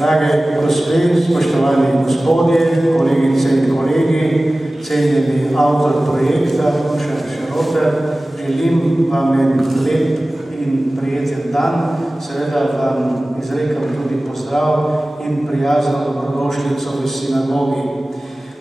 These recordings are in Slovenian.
Drage gospe, spoštovani gospodje, kolegice in kolegi, cenjeni avtor projekta Dušan Šeroter, želim vam en lep in prijeten dan. Seveda vam izrekam tudi pozdrav in prijazno dobrodošlico v sinagogi.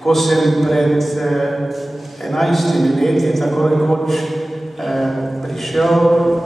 Ko sem pred eh, 11 leti, tako rekoč, eh, prišel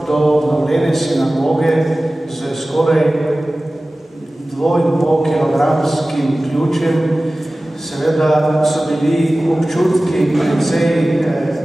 do obnovljene sinagoge z skoraj dvo in pol kilogramskim ključem, seveda so bili občutki precej eh,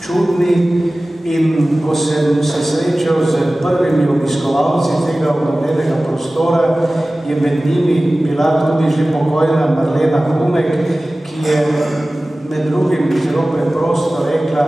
čudni in ko sem se srečal z prvimi obiskovalci tega obnovljenega prostora, je med njimi bila tudi že pokojna Marlena Humek, ki je med drugim zelo preprosto rekla,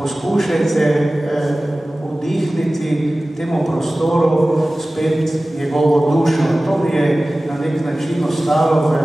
poskušajte eh, vdihniti temu prostoru spet njegovo dušo. To mi je na nek način ostalo v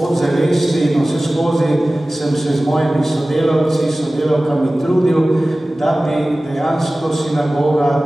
podzavesti in vse skozi sem se z mojimi sodelavci, sodelavkami trudil, da bi dejansko sinagoga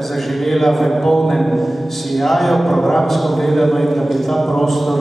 zaživela v polnem sijaju, programsko gledano in da bi ta prostor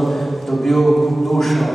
dobil dušo.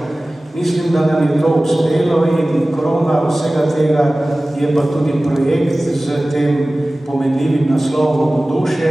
Mislim, da nam je to uspelo in krona vsega tega je pa tudi projekt z tem pomenljivim naslovom duše,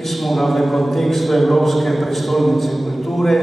ki smo ga v kontekstu Evropske prestolnice kulture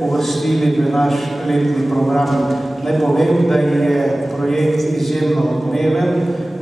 uvrstili v naš letni program. Naj povem, da je projekt izjemno odmeven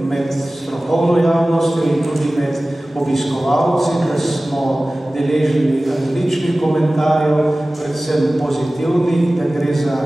med strokovno javnostjo in tudi med obiskovalci, da smo deležili različnih komentarjev, predvsem pozitivnih, da gre za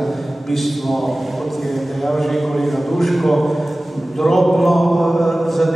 bistvo, kot je dejal že kolega Duško, drobno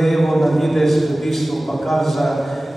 zadevo na videz, v bistvu pa kar za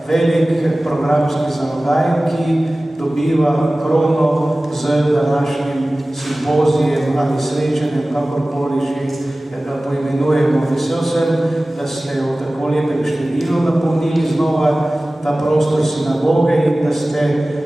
velik programski zalogaj, ki dobiva krono z današnjim simpozijem ali srečanjem, kakorkoli že ga poimenujemo. Vesel sem, da ste v tako lepem številu napolnili znova ta prostor sinagoge in da ste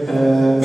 eh,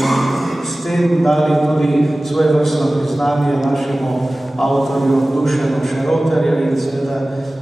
s tem dali tudi svoje vrstno priznanje našemu avtorju Dušanu Šeroterju in seveda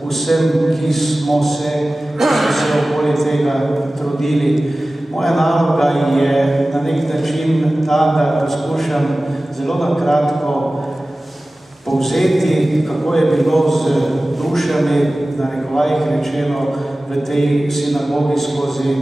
vsem, ki smo se, ki se okoli tega trudili. Moja naloga je na nek način ta, da poskušam zelo na kratko povzeti, kako je bilo z dušami, na rekovajih rečeno, v tej sinagogi skozi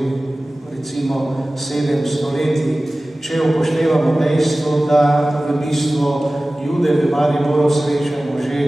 recimo sedem stoletij. Če upoštevamo dejstvo, da v bistvu Jude v Mariboru srečamo že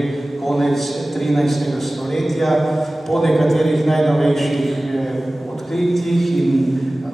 konec 13. stoletja, po nekaterih najnovejših odkritjih in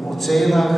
ocenah,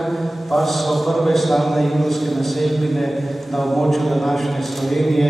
pa so prve slavne judovske naselbine na območju današnje Slovenije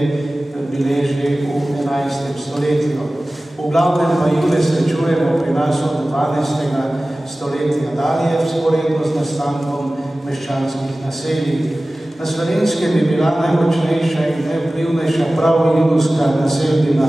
bile že v 11. stoletju. V glavnem pa Jude srečujemo pri nas od 12. stoletja dalje, vzporedno z nastankom meščanskih naselij. Na Slovenskem je bila najmočnejša in najvplivnejša prav judovska naseljina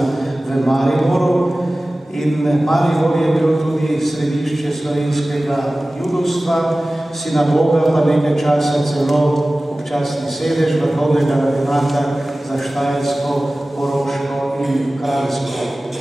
v Mariboru in Maribor je bil tudi središče slovenskega judovstva, sinagoga pa nekaj časa celo občasni sedež vrhovnega rabinata za Štajersko, Koroško in Kralsko.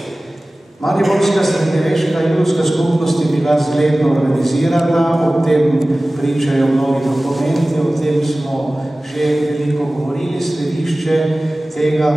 Mariborska srednjeveška judovska skupnost je bila zgledno organizirana, o tem pričajo mnogi dokumenti, o tem smo že veliko govorili, središče tega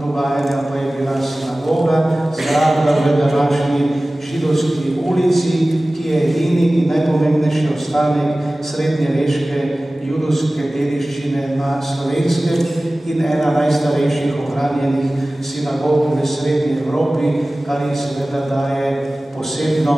dogajanja pa je bila sinagoga, zgradba v današnji židovski ulici, ki je edini in najpomembnejši ostanek srednjeveške judovske dediščine na Slovenskem in ena najstarejših ohranjenih sinagog v srednji Evropi, kar ji seveda daje posebno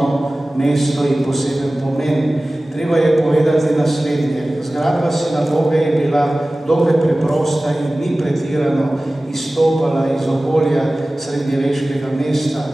mesto in poseben pomen. Treba je povedati naslednje. Zgradba sinagoge je bila dokaj preprosta in ni pretirano izstopala iz okolja srednjeveškega mesta.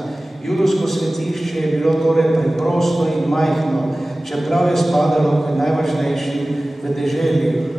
Judovsko svetišče je bilo torej preprosto in majhno, čeprav je spadalo k najvažnejšim v deželi.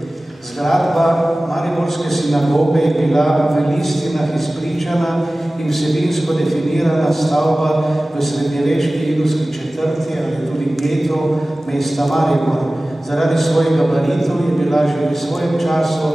Zgradba Mariborske sinagoge je bila v listinah izpričana in vsebinsko definirana stavba v srednjeveški judovski četrti ali tudi geto mesta Maribor. Zaradi svojih gabaritov je bila že v svojem času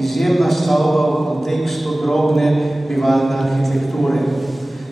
izjemna stavba v kontekstu drobne bivalne arhitekture.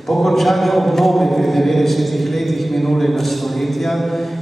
Po končanju obnove v 90. letih minulega stoletja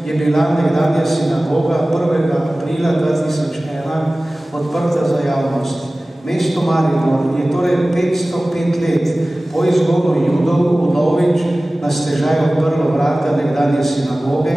je bila nekdanja sinagoga 1. aprila 2001 odprta za javnost. Mesto Maribor je torej 505 let po izgonu judov v Novič na stežaj odprlo vrata nekdanje sinagoge,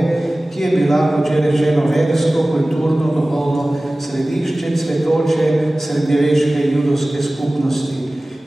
ki je bila, kot že rečeno, versko, kulturno, duhovno središče cvetoče srednjeveške judovske skupnosti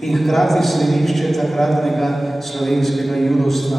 in hkrati središče takratnega slovenskega judovstva.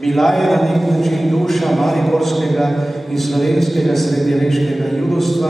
Bila je na nek način duša mariborskega in slovenskega srednjeveškega judovstva,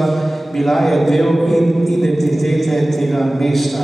bila je del in identitete tega mesta.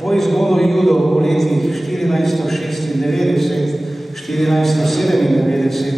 Po izgonu judov v letih 1496-1497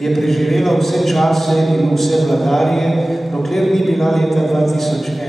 je preživela vse čase in vse vladarje, dokler ni bila leta 2001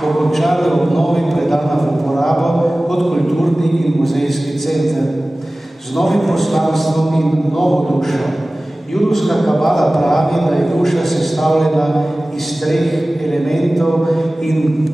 po končali obnovi predana v uporabo kot kulturni in muzejski center z novim poslanstvom in novo dušo. Judovska kabala pravi, da je duša sestavljena iz treh elementov in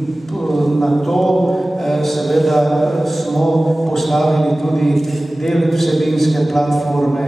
na to eh, seveda smo postavili tudi del vsebinske platforme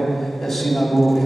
eh, sinagoge.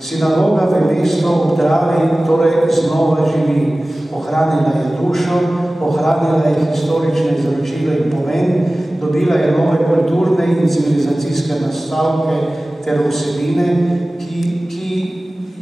Sinagoga v mesto v Dravi torej znova živi. Ohranila je dušo, ohranila je historične izročile in pomen, dobila je nove kulturne in civilizacijske nastavke ter vsebine,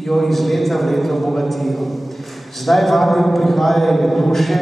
jo iz leta v leto bogatijo. Zdaj vanjo prihajajo duše,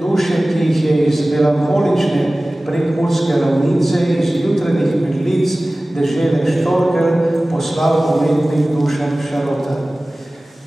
duše, ki jih je iz melankolične prekmurske ravnice, iz jutrenih medlic, dežele Štorkel, poslal umetnik dušen Šarota.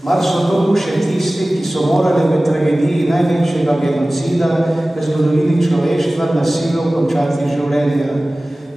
Mar so to duše tisti, ki so morali v tragediji največjega genocida v zgodovini človeštva na silo končati življenja.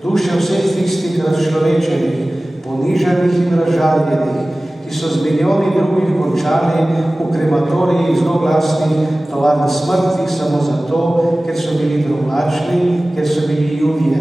Duše vseh tistih razčlovečenih, ponižanih in razžaljenih, ki so z milijoni drugih končali v krematoriji zloglasnih tovarn smrti samo zato, ker so bili drugačni, ker so bili judije.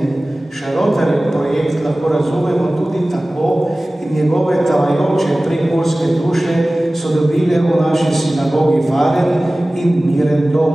Šarotar projekt lahko razumemo tudi tako in njegove tavajoče prekmorske duše so dobile v naši sinagogi varen in miren dom.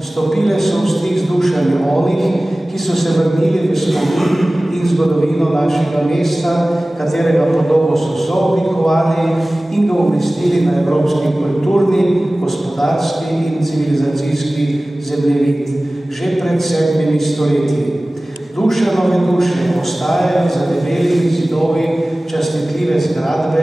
Stopile so v stik z dušami onih, ki so se vrnili v spomin in zgodovino našega mesta, katerega podobo so sooblikovali in ga umestili na evropski kulturni, gospodarski in civilizacijski zemljevid že pred sedmimi stoletji. Duše nove duše ostajajo za debelimi zidovi častitljive zgradbe,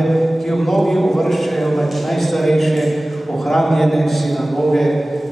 ki jo mnogi uvrščajo med najstarejše ohranjene sinagoge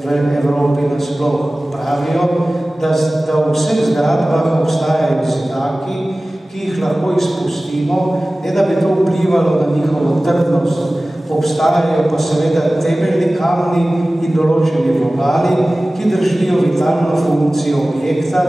v Evropi nasploh. Pravijo, da, da v vseh zgradbah obstajajo zidaki, ki jih lahko izpustimo, ne da bi to vplivalo na njihovo trdnost. Obstajajo pa seveda temeljni kamni in določeni vogali, ki držijo vitalno funkcijo objekta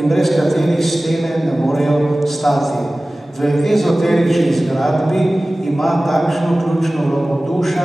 in brez katerih stene ne morejo stati. V ezoterični zgradbi ima takšno ključno vlogo duša,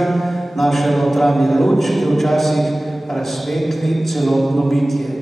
naša notranja luč, ki včasih razsvetli celotno bitje.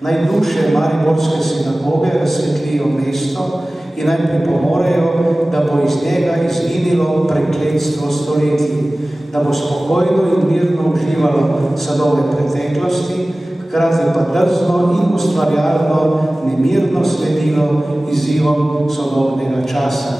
Naj duše Mariborske sinagoge razsvetlijo mesto in naj pripomorejo, da bo iz njega izginilo prekletstvo stoletij, da bo spokojno in mirno uživalo sadove preteklosti, hkrati pa drzno in ustvarjalno nemirno sledilo izzivom sodobnega časa.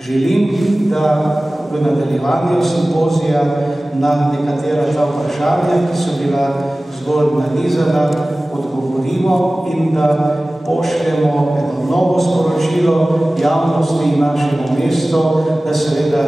Želim, da v nadaljevanju simpozija na nekatera ta vprašanja, ki so bila zgolj nanizana, odgovorimo in da pošljemo eno novo sporočilo javnosti in našemu mestu, da seveda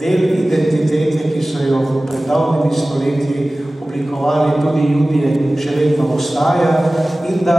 del identitete, ki so jo pred davnimi stoletji oblikovali tudi judije, še vedno ostaja in da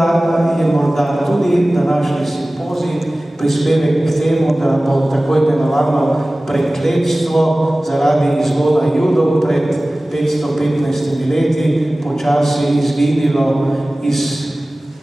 je morda tudi današnji simpozij prispevek k temu, da bo tako imenovano prekletstvo zaradi izvoda judov pred 515 leti počasi izginilo iz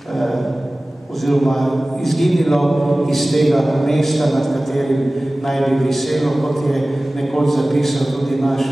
eh, oziroma izginilo iz tega mesta, nad katerim naj bi viselo, kot je nekoč zapisal tudi naš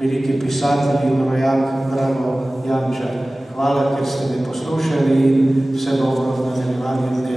veliki pisatelj in rojak Drago Janča. Hvala, ker ste me poslušali in vse dobro v nadaljevanju dneva.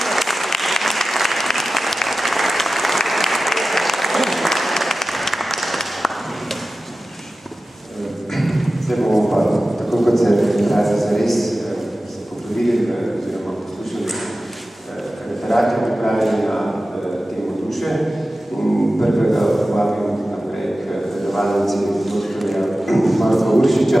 Marka Uršiča,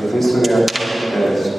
profesorja.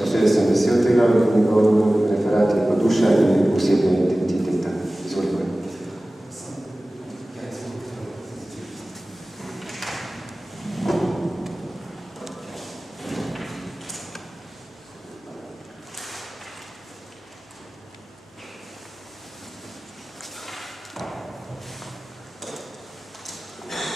Posebej sem vesel tega, njegov referat je pa duša in osebna identiteta. Izvolite.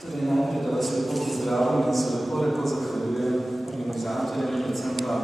Torej, najprej, da vas lepo pozdravim in se lepo lepo zahvaljujem organizatorjem, predvsem pa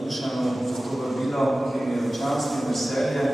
Dušanu za to vabilo, ki mi je v čast in veselje.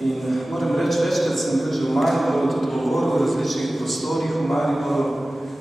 In moram reči, večkrat sem bil že v Mariboru, tudi govoril v različnih prostorih v Mariboru,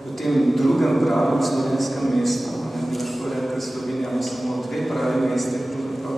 v tem drugem pravem slovenskem mestu. Ne bi lahko rekel, Slovenija ima samo dve pravi mesti, pravzaprav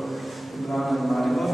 Ljubljana in Maribor.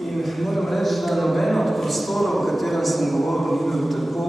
In moram reči, da noben od prostorov, v katerem sem govoril, ni bil tako,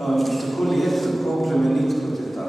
um, tako lep, tako plemenit, kot je ta.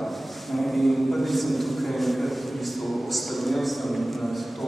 Ne, In prvi sem tukaj nekaj v bistvu ostrmel sem nad to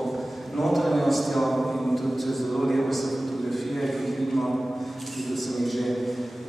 notranjostjo in tudi zelo lepo so fotografije, ki jih vidimo, videl sem jih že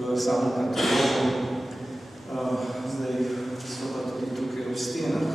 v samem katalogu. Uh, zdaj so pa tudi tukaj v stenah.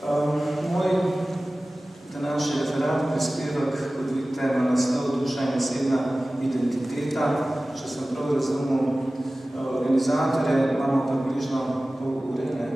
Um, moj današnji referat prispevek, kot vidite, ima naslov duša in osebna identiteta. Če sem prav razumel organizatorje, imamo približno pol ure, ne?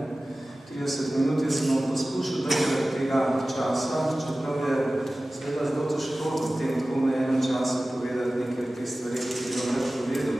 30 minut, jaz sem bom poskušal držati tega časa, čeprav je seveda zelo težko v tem tako omejenem času povedati nekaj teh stvari, ki bi vam rad povedal.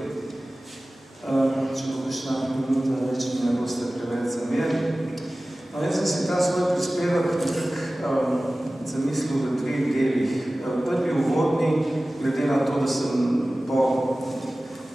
Um, če bo kakšna minuta več, mi ne boste preveč zamerili. No, jaz sem si ta svoj prispevek um, zamislil v dveh delih. Prvi uvodni, glede na to, da sem po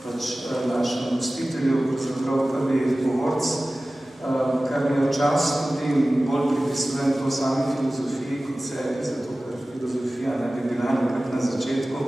pač, našem gostitelju, pravzaprav prvi govorc, uh, kar mi je včas tudi bolj pripisujem to sami filozofiji kot sebi, zato ker filozofija ne bi bila nekak na začetku.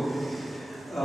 Uh,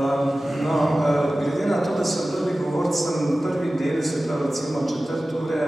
no, uh, glede na to, da sem prvi govorc, sem prvi del, se pravi recimo četrt ure,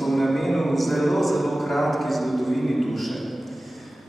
bom namenil zelo, zelo kratki zgodovini duše.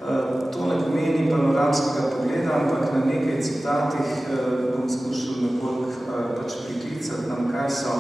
Uh, to ne pomeni panoramskega pogleda, ampak na nekaj citatih uh, bom skušal nekoliko uh, pač priklicati nam, kaj so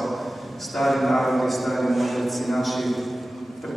stari narodi, stari modrci, naši, pre,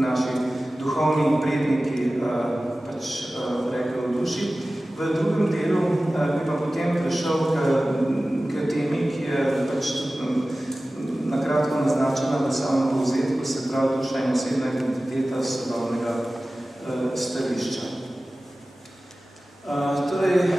naši duhovni predniki uh, pač uh, rekli o duši. V drugem delu uh, bi pa potem prišel k, k temi, ki je pač um, nakratko naznačena v samem povzetku, se pravi duša in osebna identiteta sodobnega stališča. Torej,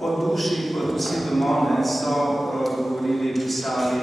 o duši, kot vsi vemo, ne, so govorili, pisali,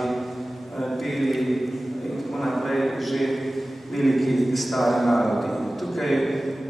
peli in tako naprej že veliki stari narodi. Tukaj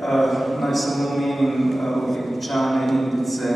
uh, naj samo omenim uh, Egipčane, Indice,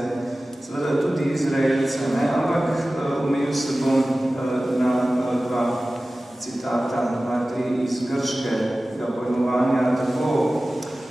seveda tudi Izraelce, ne, ampak uh, omejil se bom uh, na uh, dva citata, dva, tri iz grškega pojmovanja, tako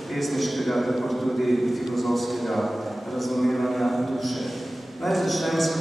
pesniškega, tako tudi filozofskega razumevanja duše. Naj začnem s.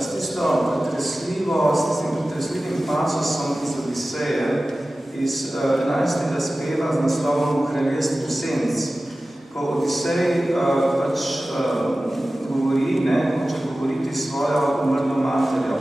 S tisto pretresljivo, s tistim pretresljivim pasosom iz Odiseje, iz 11. speva z naslovom Kraljestvu senc. Ko Odisej uh, pač uh, govori, ne, hoče govoriti svojo umrlo materjo,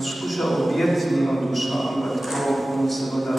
skuša objeti njeno dušo, ampak to mu seveda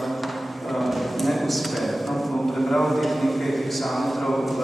ne uspe. No, bom prebral teh nekaj heksametrov v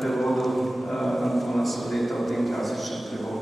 prevodu Antona Sodeta v tem klasičnem prevodu.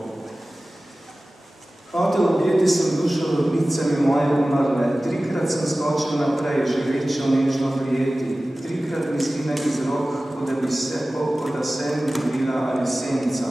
Hotel objeti sem dušo rodnicami moje umrle, trikrat sem skočil naprej, želečo nežno prijeti, trikrat mi zgine iz rok, kot da bi se, kot da sem bila ali senca.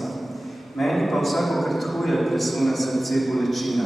Meni pa vsakokrat huje presune srce bolečina.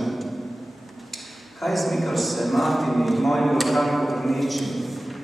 Kaj zmikaš se, mati mi, mojim otranko prnečim?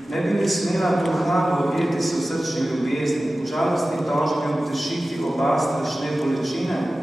Ne bi li smela duha objeti se v srčni ljubezni, v žalostni tožbi obtešiti oba strašne bolečine?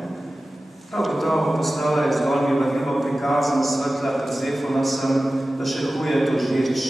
Prav gotovo postala je zgolj mi vrljivo prikazan svetla Persefona sem, da še huje to žirč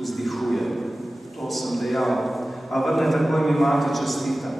vzdihuje. To sem dejal. A vrne takoj mi mati častita.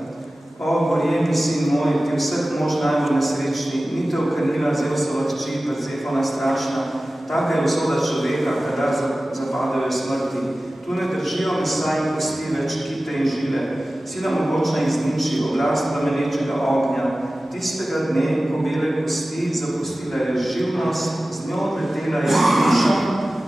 O, gorjeni sin moj, ti vseh mož najbolj nesrečni, ni te okrnila Zeusova hči, Persefona strašna, taka je usoda človeka, kadar zapadajo smrti. Tu ne držijo mesa in kosti več kite in žile, sila mogočna izniči, oblast plamenečega ognja, Tistega dne, ko bele kosti zapustila je živnost, z njo letela je duša,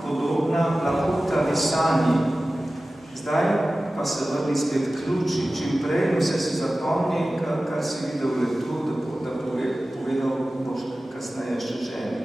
podobna lahota visanji. Zdaj pa se vrni spet ključi, čim prej vse si zapomni, kar, kar si videl v letu, da, da povedal boš kasneje še ženi.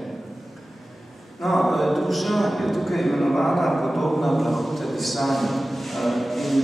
No, e, duša je tukaj imenovana podobna lahote visanji. E, in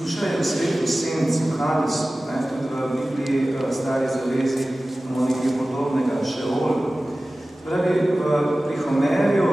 duša je v svetu senci, v tudi v Bibliji, v stari zavezi, imamo nekaj podobnega, Šeol. Pravi, pri Homerju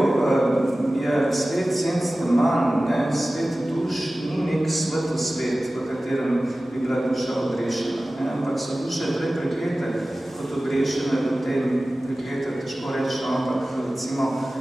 je svet senc manj, ne, svet duš ni nek sveto svet, v katerem bi bila duša odrešena. Ne, ampak so duše prej preklete, kot odrešene, potem preklete, težko reči, ampak recimo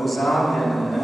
pozabljene, ne,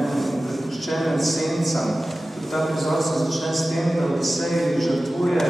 prepuščene sencam. Tudi ta prizor se začne s tem, da Odisej žrtvuje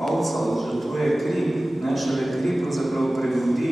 ovca, žrtvuje kri, ne, šele kri pravzaprav prebudi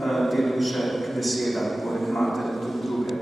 uh, te duše k besedah, poleg matere tudi druge.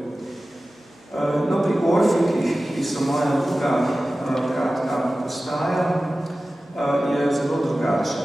Uh, no, pri Orfikih, ki so moja druga uh, kratka postaja, uh, je zelo drugače.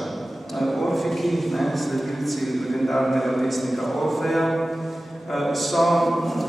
Uh, Orfiki, ne, sledilci legendarnega pesnika Orfeja, uh, so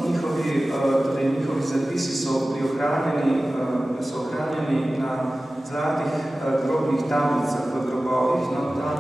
njihovi, uh, torej njihovi zapisi so priohranjeni, uh, so ohranjeni na zlatih uh, grobnih tablicah v grobovih, no, ta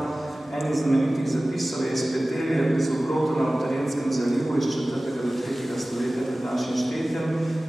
En znamenitih zapisov je iz Petelje, ki so obroto na Otarenskem zalivu iz 4. do 3. stoletja pred našim štetjem.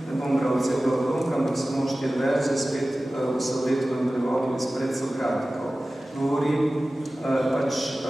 Ne bom bral cel odlomka, ampak samo štir verze spet uh, v sovjetovem prevodu iz predsokratikov. Govori uh, pač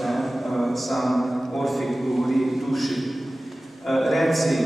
ne, sam Orfik govori duši. Reci,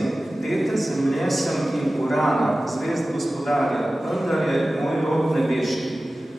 dete zemlje sem urana, zvezd gospodarja, vendar je moj rod nebeški.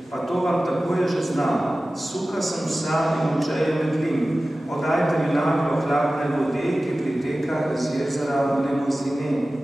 Pa to vam tako je že znano. Suha sem vsa in učeje medlim. Odajte mi naglo hladne vode, ki priteka iz jezera Nemozine.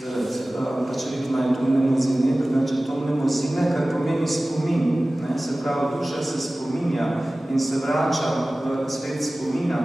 Zaradi, pač ritma je tu Nemozine, drugače to Nemozine, kar pomeni spomin. Ne? Se pravi, duša se spominja in se vrača v svet spomina.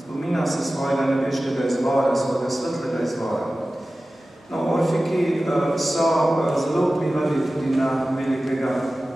Spomina se svojega nebeškega izvora, svojega svetlega izvora. No, Orfiki uh, so uh, zelo vplivali tudi na velikega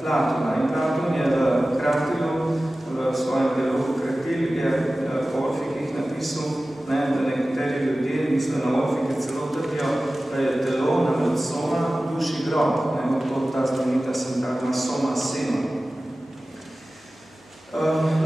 Platona. In Platon je v Kratilu, v svojem dialogu Kratil, je v Orfikih napisal, ne, da nekateri ljudje, misle na Orfike, celo trdijo, da je telo namreč soma duši grob. Ne, od ta znamenita sintagma soma seno.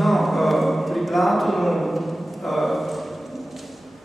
No, pri Platonu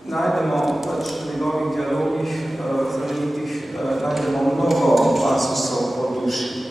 najdemo pač v njegovih dialogih znamenitih, uh, najdemo mnogo pasusov o duši.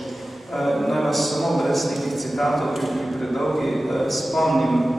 Naj vas samo brez nekih citatov, ki bi predolgi, spomnim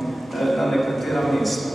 na nekatera mesta.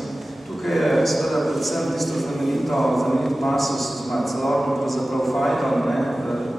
Tukaj je seveda predvsem tisto znamenito, znamenito pasus z celotno pravzaprav Fajdom, ne,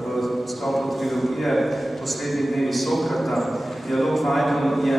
v skopu trilogije poslednji dnevi Sokrata. Dialog Fajdom je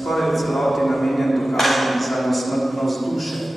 skoraj v celoti namenjen dokazanju za smrtnost duše.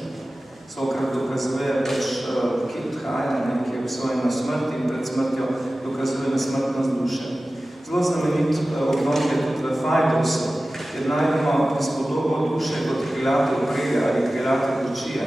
Sokrat dokazuje pač uh, ki odhaja, ne, ki je obsojen na smrt in pred smrtjo dokazuje smrtnost duše. Zelo znamenit odlom je tudi v Fajdosu, kjer najdemo prispodobo duše kot krilate oprege ali krilate kočije.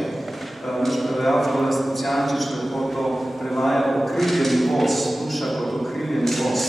Naš prevajalc Bola Stacijančič tako to prevaja okriljeni voz, duša kot okriljeni voz.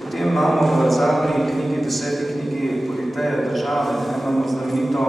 Potem imamo v zadnji knjigi, deseti knjigi Politeje države, ne, imamo znamenito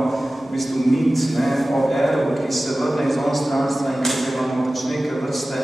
v bistvu mit ne, o Eru, ki se vrne iz onstranstva in tukaj imamo pač neke vrste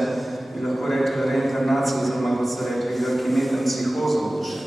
bi lahko rekli reinkarnacijo, oziroma kot se rekli, Arkimedan psihozo duše.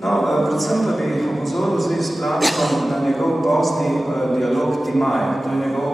No, predvsem pa bi opozoril zvezi s Platonom na njegov pozni dialog Timaj. To je njegov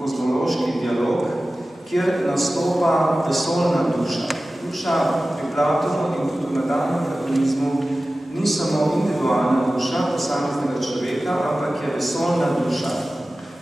kozmološki dialog, kjer nastopa vesolna duša. Duša pri Platonu in tudi v nadaljnem platonizmu ni samo individualna duša posameznega človeka, ampak je vesolna duša.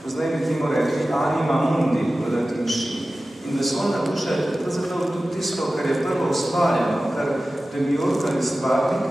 Poznaj bi timo rekli anima mundi v latinščini. In vesolna duša je pravzaprav tudi tisto, kar je prvo ustvarjeno, kar demiurg ali stvarnik,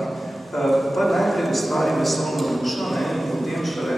pa najprej ustvari vesolno dušo, ne, in potem šele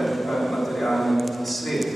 materialni svet.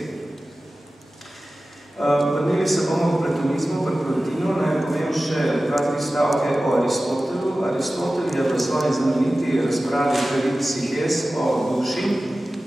Vrnili se bomo v platonizmu, pri Plotinu, naj povem še dva, tri stavke o Aristotelu. Aristotel je v svoji znameniti razpravi Perit Sihes o duši,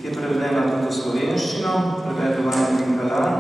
ki je prevedena tudi v slovenščino, prevedovanje Pingalan,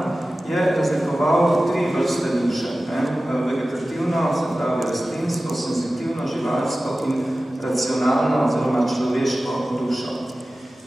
je razlikoval tri vrste duše. Ne? Vegetativno, se pravi rastlinsko, senzitivno, živalsko in racionalno oziroma človeško dušo.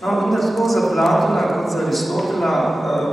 No, vendar tako za Platona kot za Aristotela,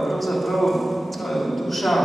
pravzaprav duša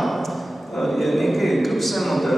je nekaj, kljub vsemu, da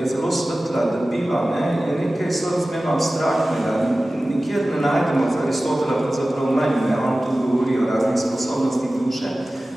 je zelo svetla, da biva, ne, je nekaj sorazmerno abstraktnega. Nikjer ne najdemo za Aristotela pravzaprav manj, ne, on tu govori o raznih sposobnostih duše,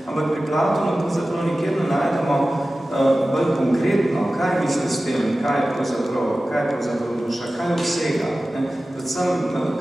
ampak pri Platonu pravzaprav nikjer ne najdemo uh, bolj konkretno, kaj misli s tem, kaj je pravzaprav, kaj je pravzaprav duša, kaj vsega. Ne. Predvsem,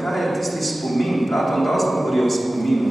kaj je tisti spomin, Platon dosti govori o spominu,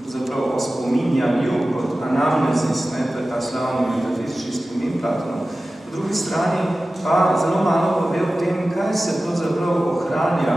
pravzaprav o spominjanju kot anamnezis, ne, to je ta slavni metafizični spomin Platonov. Po drugi strani pa zelo malo pove o tem, kaj se pravzaprav ohranja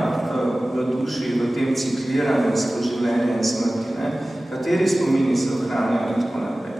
v duši, v tem cikliranju skozi življenje in smrti, ne? kateri spomini se ohranjajo in tako naprej.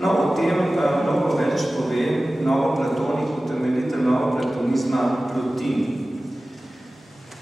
No, o tem mnogo več pove novo platonik, utemeljite novo platonizma Plotin.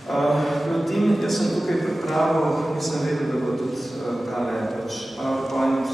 Plotin, jaz sem tukaj pripravil, nisem vedel, da bo tudi tale pač PowerPoint,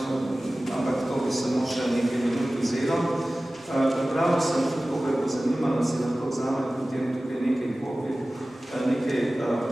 ampak to bi samo še nekaj minut vzelo. Pripravil sem tudi, koga je pozanimalo, si lahko vzame potem tukaj nekaj kopij, nekaj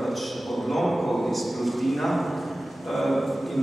pač odlomkov iz Plotina in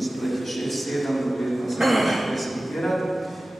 iz pleki 6-7, verjetno se lahko prezentirati.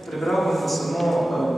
Prebral bom pa samo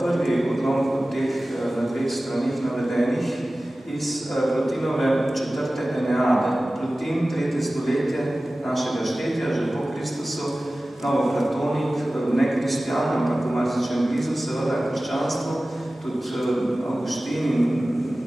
prvi odlomk od teh na dveh stranih navedenih iz Plotinove četrte Eneade. Plotin, tretje stoletje našega štetja, že po Kristusu, novo kristjan, ampak v marsičem blizu, seveda krščanstvo, tudi Augustin in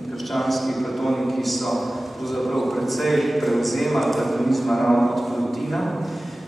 krščanski platoniki so pravzaprav precej prevzemali platonizma ravno od Plotina.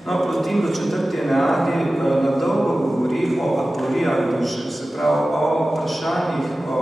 No, Plotin v četrti Eneadi na dolgo govori o aporijah duše, se pravi o vprašanjih, o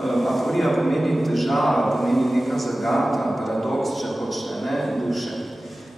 aporija pomeni težava, pomeni neka zagata, paradoks, če hočete, ne, duše.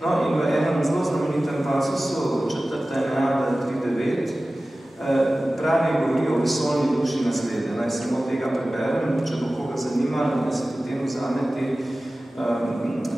No, in v enem zelo znamenitem pasusu, četrta Eneada 3.9, pravi govori o vesolni duši naslednje. Naj samo tega preberem, če bo koga zanimalo, da se potem vzameti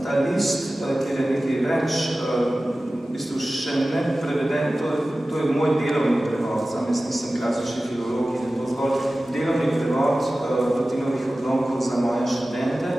ta list, kjer je nekaj več, v bistvu še ne preveden, to, to je moj delovni prevod, sam jaz nisem klasični filolog in to zgolj delovni prevod Plotinovih odlomkov za moje študente.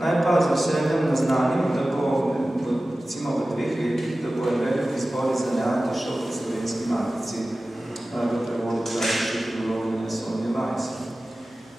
Naj pa z veseljem naznanim, da bo recimo v dveh letih, da bo velik izbor izanjati šel po slovenski matici v prevodu filolog in Sonja Vajc.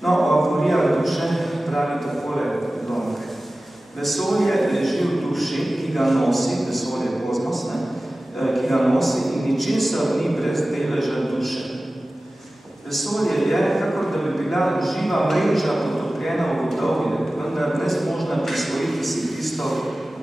No, aporijah duše pravi takole odlomek. Vesolje leži v duši, ki ga nosi, vesolje kozmos, ne, ki ga nosi in ničesar ni brez deleža duše. Vesolje je, kakor da bi bila živa mreža potopljena v gotovine, vendar nezmožna prisvojiti si tisto,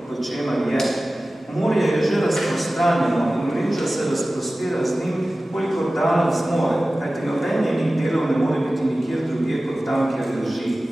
v čemer je. Morje je že razprostranjeno in mreža se razprostira z njim, koliko daleč zmore, kajti noben njenih delov ne more biti nikjer drugje kot tam, kjer leži.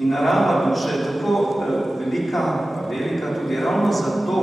In narava duše je tako velika, velika tudi ravno zato,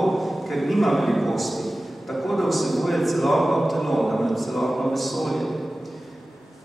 ker nima velikosti, tako da vsebuje celotno telo, namreč celotno vesolje.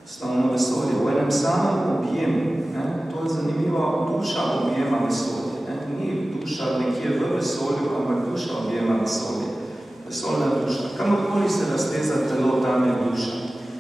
Osnovno vesolje v enem samem objemu, ne, to je zanimivo, duša objema vesolje. Duša nekje v vesolju, ampak duša objema vesolje. Vesoljna duša. Kamorkoli se razteza telo, tam je duša.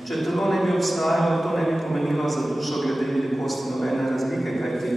Če telo ne bi obstajalo, to ne bi pomenilo za dušo glede velikosti nobene razlike, kajti,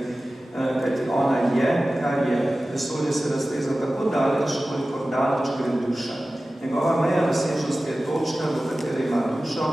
kajti ona je, kar je. Vesolje se razteza tako daleč, koliko daleč gre duša. Njegova meja razsežnosti je točka, do katere ima dušo,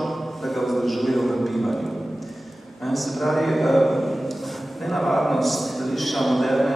da ga vzdržuje v bivanju. Se pravi, nenavadnost stališča moderne,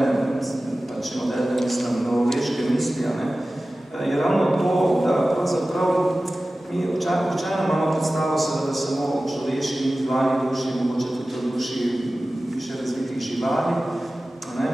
pač moderne, mislim, novoveške misli, ne, je ravno to, da pravzaprav mi običajno imamo predstavo seveda samo o človeški individualni duši, mogoče tudi duši više razvitih živali, ne,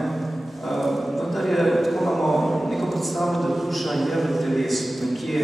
vendar je, tako imamo neko predstavo, da duša je v telesu, nekje,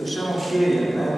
rečemo, kje je, ne,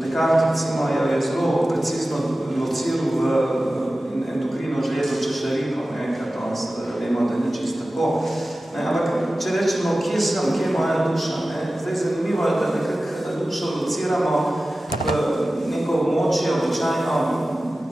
Descartes, recimo, je zelo precizno lociral v endokrino železo češarino, enkrat on vemo, da ni čisto tako. Ne, ampak, če rečemo, kje sem, kje je moja duša, ne, zdaj zanimivo je, da nekako dušo lociramo v neko območje, običajno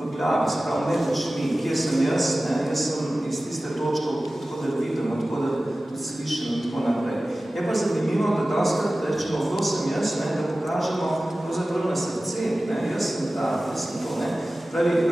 v glavi, se pravi, ne očmi, kje sem jaz, ne, jaz sem iz tiste točke, tako da vidim, tako da tudi slišim in tako naprej. Je pa zanimivo, da doskrat rečemo, kdo sem jaz, ne, da pokažemo pravzaprav na srce, ne, jaz sem ta, jaz sem to, ne. Pravi,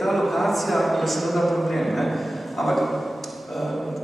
ta lokacija je seveda problem, ne, ampak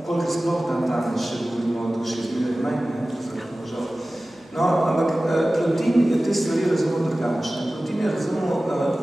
koliko sploh dan danes še govorimo o duši, zmeraj manj, ne, to žal. No, ampak Plotin je te stvari razumel drugačne. Plotin je razumel,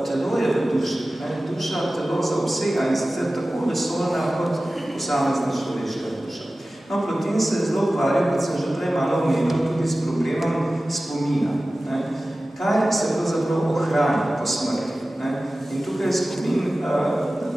telo je v duši. Ne? Duša telo zaobsega in sicer tako vesolna kot posamezna človeška duša. No, Plotin se je zelo ukvarjal, kot sem že prej malo omenil, tudi s problemom spomina. Ne? Kaj se pravzaprav ohrani po smrti? Ne? In tukaj je spomin uh,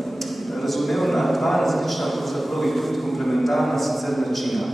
razumel na dva različna, pravzaprav in tudi komplementarna sicer načina.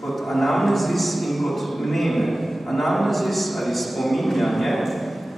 Kot anamnezis in kot mneme. Anamnezis ali spominjanje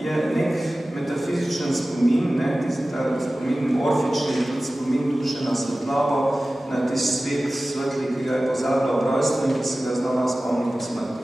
je nek metafizičen spomin, ne, tisti ta spomin morfični, tudi spomin duše na svetlavo, na tisti svet svetli, ki ga je pozabila v rojstvu in ki se ga znova spomni po smrti.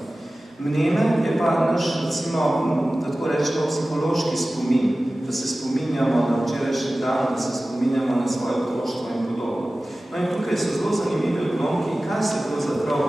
Mneme je pa naš, recimo, da tako rečemo, psihološki spomin, da se spominjamo na včerajšnji dan, da se spominjamo na svoje otroštvo in podobno. No in tukaj so zelo zanimivi odlomki, kaj se pravzaprav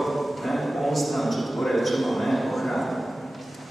ne, onstran, če tako rečemo, ne, ohrani.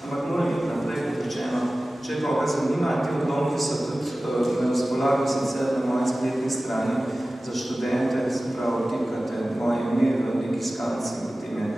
Ampak mora biti naprej rečeno, če pa ga zanima, ti odlomki so tudi uh, na razpolago sicer na moji spletni strani za študente, se pravi, tipkate moje ime v neki skanci, potem je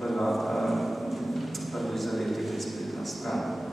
prva, uh, prvi je spletna stran.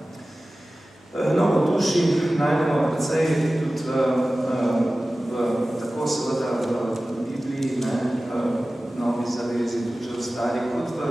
Uh, no, v duši najdemo precej tudi v, uh, v, tako seveda v Bibliji, ne, uh, novi zavezi, tudi že v starih, kot v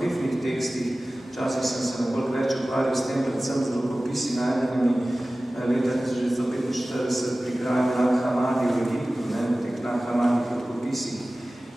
hrifnih tekstih. Včasih sem se nekoliko več ukvarjal s tem, predvsem z rokopisi najdenimi leta 1945 pri kraju Nag Hamadi v Egiptu, ne, v teh Nag Hamadih rokopisih.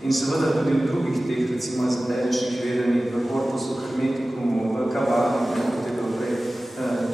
In seveda tudi v drugih teh, recimo ezoteričnih vedenih, v korpusu hermetikumu, v kabali, ne, kot je bilo prej,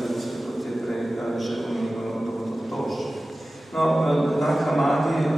tudi kot je prej že omenil dr. Toš. No, Nag Hamadi,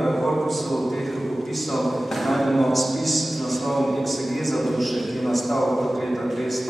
korpusu teh rokopisov, najdemo spis z naslovom Exegeza duše, ki je nastal od leta 200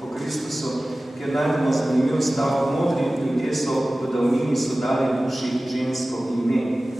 po Kristusu, kjer najdemo zanimiv stav, modri ljudje so v davnini so dali duši žensko ime.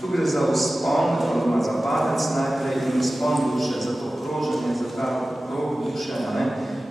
Tu gre za vzpon, oziroma za padec najprej in vzpon duše, za to kroženje, za ta krog duše. Ne?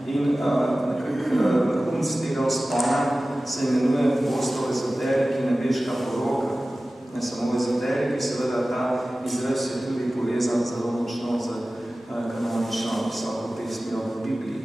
In uh, nekak vrhunc tega vzpona se imenuje posto ezoteriki, nebeška poroka. Ne samo ezoteriki, seveda ta izraz je tudi povezan zelo močno z uh, kanonično visoko pesmijo v Bibliji.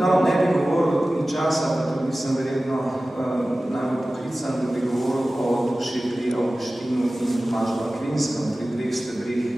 No, ne bi govoril ni časa, pa tudi nisem verjetno uh, najbolj poklican, da bi govoril o duši pri Augustinu in Tomažu Akvinskem, pri dveh stebrih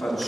pač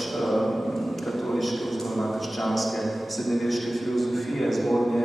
katoliške oziroma krščanske srednjeveške filozofije, zgodnje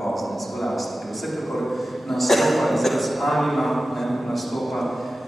pozne skolastike. Vsekakor nastopa izraz anima, ne, nastopa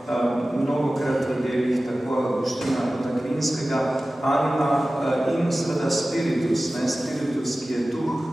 uh, mnogokrat v delih tako Augustina kot Akvinskega, anima uh, in seveda spiritus, ne, spiritus, ki je duh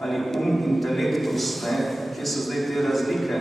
ali um intelektus, ne, kje so zdaj te razlike.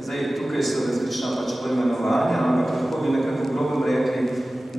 Zdaj, tukaj so različna pač poimenovanja, ampak lahko bi nekako grobom rekli,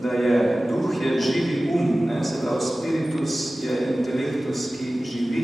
da je duh je živi um, ne, se pravi, spiritus je intelektus, ki živi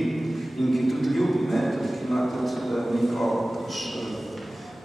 in ki tudi ljubi, ne, ki ima tudi neko pač,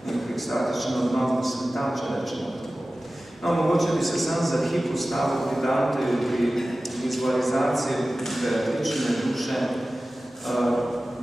nek ekstatičen odnos do sveta, če rečemo tako. No, mogoče bi se sam za hip ustavil pri Danteju, pri vizualizaciji Beatričine duše uh,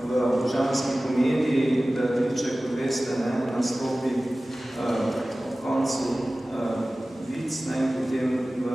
v božanski komediji, Beatriče, kot veste, ne, nastopi uh, v koncu uh, vic, ne, potem v,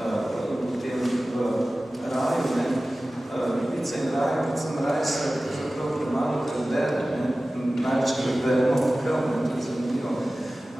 uh, potem v ne, vice in raj, predvsem raj se zaprav premalo prebere, največ preberemo krv, ne, to je zanimivo,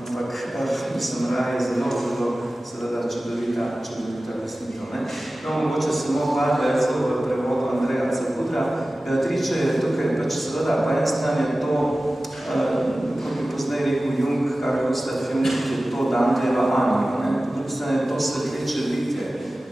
ampak uh, mislim, raj je zelo, zelo, seveda čudovita, čudovita resnitev, ne. No, mogoče samo par vercov v prevodu Andreja Cekudra. Beatriče je tukaj pač seveda, pa en stran je to, uh, kot bi poznaj rekel Jung, Gustav Jung, ki je to Dantejeva anima, ne. Drugi stran je to svetleče bitje,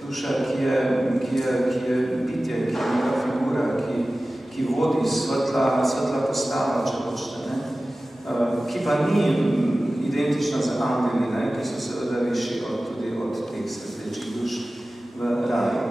duša, ki je, ki je, ki je bitje, ki je neka figura, ki, ki vodi svetla, svetla postava, če hočete, ne. Uh, ki pa ni identična z angeli, ne, ki so seveda višji od, tudi od teh svetlečih duš v raju.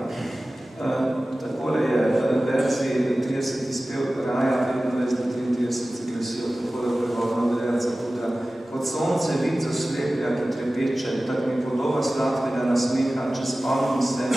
Uh, takole je v verziji 30 izpev raja, 25-33 se glasijo takole v prevodno Andreja Caputra. Kot sonce vid zasleplja, ki trepeče, tak mi podoba sladkega nasmeha, če spomnim se,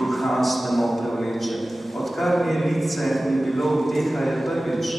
duha stemo prevleče. Odkar mi je lice ni bilo vdeha, je prvič,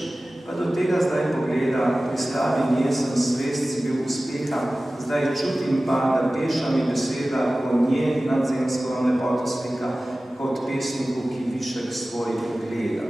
pa do tega zdaj pogleda, pri slabi nje sem svest si bil uspeha, zdaj čutim pa, da peša mi beseda o nje nadzemsko lepoto slika, kot pesniku, ki višek svoj pogleda.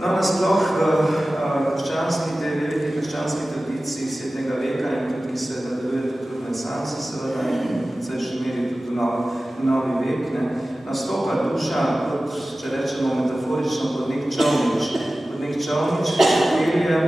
No, nasploh v krščanski, veliki krščanski tradiciji svetnega veka in tudi, ki se nadaljuje tudi v renesansi, seveda in še meri tudi v novi, novi vek, ne, nastopa duša, kot, če rečemo metaforično, kot nek čovnič, kot nek čovnič, ki pelje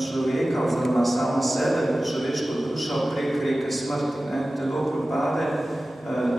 človeka oziroma samo sebe, človeško dušo prek reke smrti. Ne. Telo propade,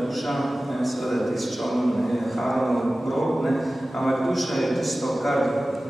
duša, ne, seveda tisti čovn je Haron grob, ne, ampak duša je tisto, kar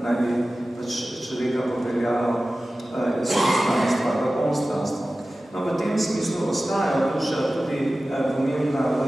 naj bi pač človeka popeljalo uh, iz stranstva v onstranstvo. No, v tem smislu ostaja duša tudi uh, pomembna v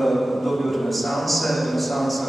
dobi renesanse. Renesansa,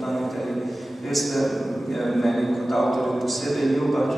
da nekateri veste, je meni kot avtorju posebej ljuba,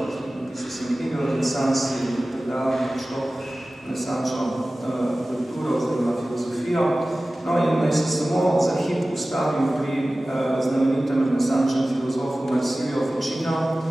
so se mi knjige o renesansi predavali šlo renesančno uh, kulturo oziroma filozofijo. No in naj se samo za hip ustavim pri uh, znamenitem renesančnem filozofu Marsilio Ficino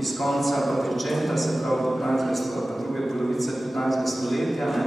iz konca Patricenta, se pravi 15. pa druge polovice 15. stoletja, ne,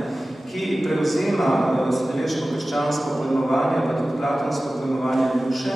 ki prevzema uh, srednješko krščansko pojmovanje, pa tudi platonsko pojmovanje duše,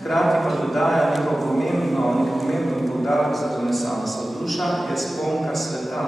hkrati pa dodaja neko pomembno, neko pomembno poudarek za renesanso. Duša je sponka sveta,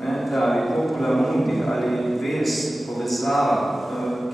ne, ali popula mundi, ali ves, povezava,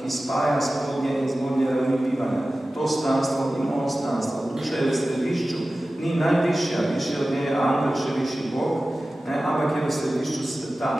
ki spaja spodnje in zgodnje ravni bivanja. To stranstvo in ono stranstvo. Duša je v središču, ni najvišja, višja od nje je angel, še višji Bog, ne, ampak je v središču sveta.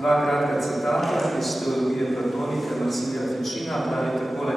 Dva kratka citata iz teologije Platonika, Marsilija Ficina, pravi takole,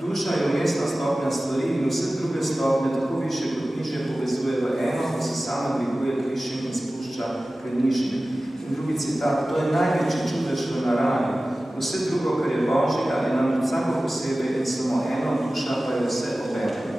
duša je umestna stopnja stvari in vse druge stopnje tako više kot nižje povezuje v eno, ko se sama dviguje k višjim in spušča k nižjim. In drugi citat, to je največji čudež v naravi, Vse drugo, kar je Božjega, je nam vsako posebej in samo eno, duša pa je vse oberno.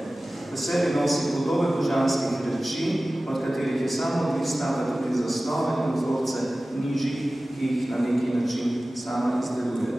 V sebi nosi podobe božanskih reči, od katerih je samo odvisna, da tudi zasnove in vzorce nižjih, ki jih na neki način sama izdeluje.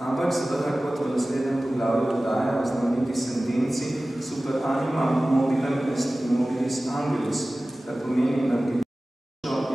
Ampak seveda, kot v naslednjem poglavju dodaja v znameniti sentenci super anima mobilem est mobilis angelus, kar pomeni, da bi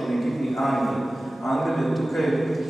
je negibni angel. Angel je tukaj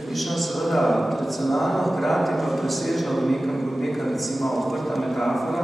mišljen seveda tradicionalno, hkrati pa presežno v nekem, kot neka recimo odprta metafora,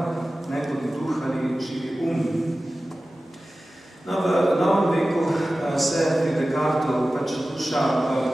ne kot duh ali živi um. No, v novem veku se pri Descartu pač duša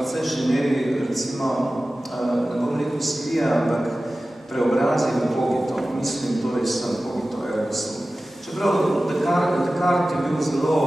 vse še meri, recimo, ne bom rekel slija, ampak preobrazi v pogito. Mislim, torej sem pogito, ergo sem. Čeprav Descartes, Descartes je bil zelo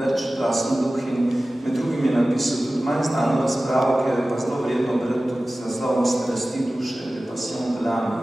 večglasen duh in med drugim je napisal tudi manj znano razpravo, ki je pa zelo vredno brati tudi z naslovom strasti duše, je passion de l'âme,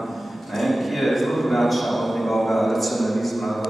ki je zelo drugačna od njegovega racionalizma v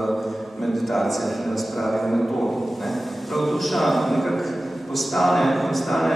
meditacijah in razpravi v metodu. Ne. Prav duša nekako postane, postane,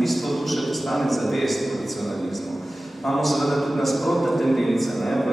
bistvo duše postane zavest v racionalizmu. Imamo seveda tudi nasprotne tendence, ne, v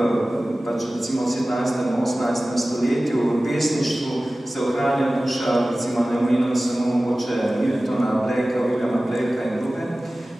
pač recimo v 17. 18. stoletju v pesništvu se ohranja duša, recimo ne omenim samo mogoče Miltona, Blakea, Williama Blakea in druge.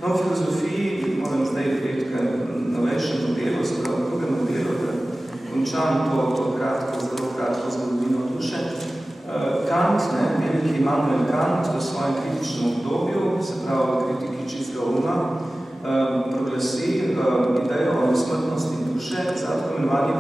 No, v filozofiji, moram zdaj priti k novejšem modelu, se pravi v drugem modelu, da končam to, to kratko, zelo kratko zgodovino duše. Kant, ne, veliki Immanuel Kant v svojem kritičnem obdobju, se pravi kritiki čistega uma, proglasi idejo o nesmrtnosti duše za tako imenovani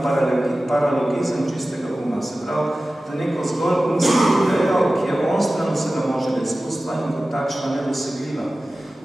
paralogizem čistega uma. Se pravi, za neko zgolj umsko idejo, ki je onstran vsega možnega izkustva in kot takšna nedosegljiva.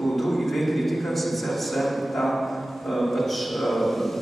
V drugih dveh kritikah sicer se ta pač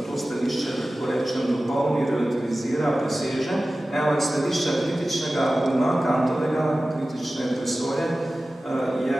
to stališče, tako rečem, dopolni, relativizira, preseže, ampak stališča kritičnega uma, Kantovega, kritične presoje, je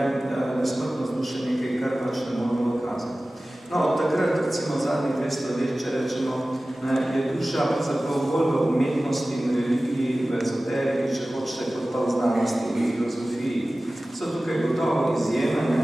nesmrtnost duše nekaj, kar pač ne moramo dokazati. No, takrat, recimo zadnjih 200 let, če rečemo, ne, je duša pravzaprav bolj v umetnosti in religiji, v ezoteriki, če hočete, kot pa v znanosti in filozofiji. So tukaj gotovo izjeme, ne,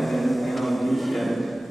eno od njih je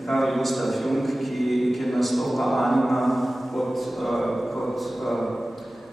Karl Gustav Jung, ki, ki nastopa anima kot, uh, kot uh,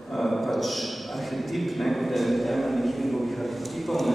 uh, pač arhetip, ne, kot je temeljnih Jungovih arhetipov,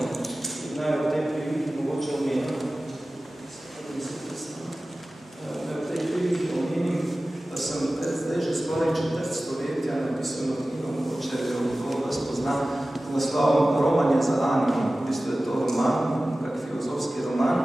naj v tej priliki mogoče omenim, v tej priliki omenim, da sem stoletja napisal knjigo, mogoče jo to vas poznam, v naslovom Romanje za Animo. V bistvu je to roman, kak filozofski roman,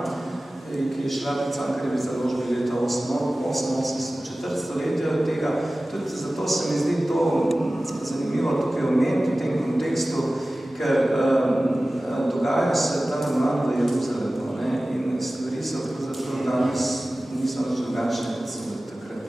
ki je šla pri Cankarjevi založbi leta 88, četrt stoletja od tega. Tudi zato se mi zdi to zanimivo tukaj omeniti v tem kontekstu, ker um, dogaja se ta roman v Jeruzalemu ne? in stvari so pravzaprav danes niso nič drugačne, kot so bili takrat.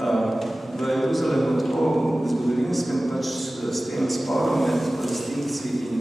Uh, v Jeruzalemu tako zgodovininskem pač s tem sporom med palestinci in,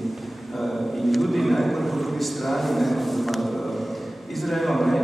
uh, in ljudi, ne, pa po drugi strani, ne, uh, Izraelom, ne,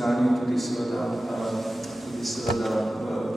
in po drugi strani tudi seveda, uh, tudi seveda uh,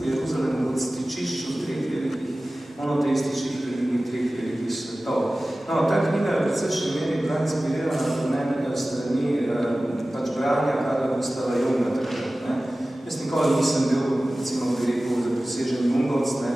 v Jeruzalemu v stičišču treh velikih monoteističnih religij, treh velikih svetov. No, ta knjiga je predvsej še meni bila inspirirana po meni strani uh, pač branja Karla Gustava Junga takrat. Ne. Jaz nikoli nisem bil, recimo, bi rekel, zaprisežen Jungovc, ne,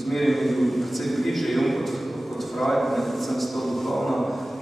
zmeraj je bil precej bliže Jung kot, kot Freud, ne, predvsem s to duhovno,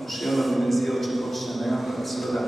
duševno dimenzijo, če hoče, ne, ampak seveda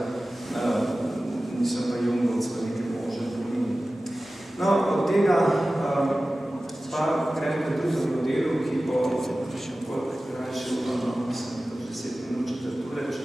uh, nisem pa Jungovc v nekem možem pomini. No, od tega uh, pa grem k drugemu delu, ki bo še bolj krajši upano, mislim, kot 10 minut četvrture, če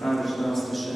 namreč danes še,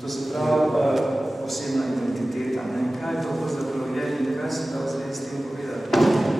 to se pravi, uh, osebna identiteta. Ne? Kaj to pravzaprav je in kaj se da zdaj s tem povedati?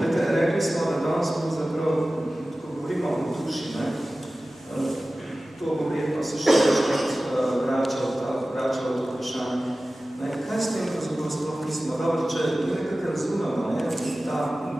Lete, rekli smo, da danes pravzaprav, ko govorimo o duši, ne? to bo verjetno se še večkrat vračalo vrača to vprašanje. Ne? Kaj s tem pravzaprav sploh mislimo? Dobro, če nekako razumemo, ne? ta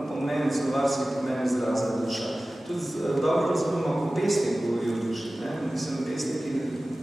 pomen, slovarski pomen izraza duša. Tudi dobro razumemo, ko pesnik govori o duši. Ne? Mislim, pesniki,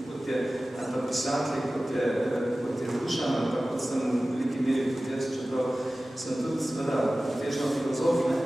kot je, ali pa pisatelji, kot je, kot je duša, ali pa kot sem v veliki meri tudi jaz, čeprav sem tudi seveda težno filozof, ne?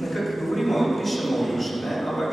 nekako govorimo in pišemo o duši, ne? ampak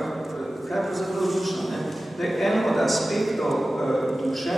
kaj je pravzaprav duša? Ne? Da en od aspektov uh, duše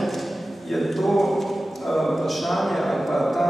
je to uh, vprašanje ali pa ta,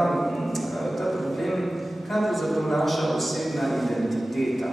uh, ta problem, kaj pravzaprav naša osebna identiteta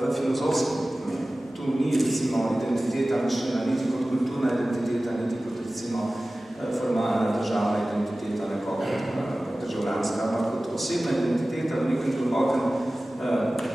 v filozofskem pomenu. Tu ni recimo identiteta mišljena niti kot kulturna identiteta, niti kot recimo formalna državna identiteta nekoga državljanska, ampak kot osebna identiteta v nekem globokem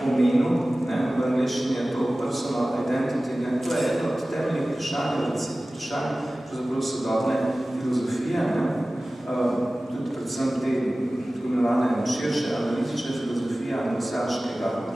pomenu, ne, v angliščini je to personal identity, ne, to je eno od temeljnih vprašanj, vprašanj pravzaprav sodobne filozofije, ne, tudi predvsem te imenovane širše analitične filozofije anglosaškega uh,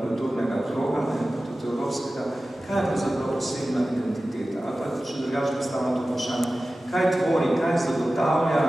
kulturnega kroga, ne, tudi evropskega, kaj je pravzaprav osebna identiteta, ali pa če drugače postavljamo to vprašanje, kaj tvori, kaj zagotavlja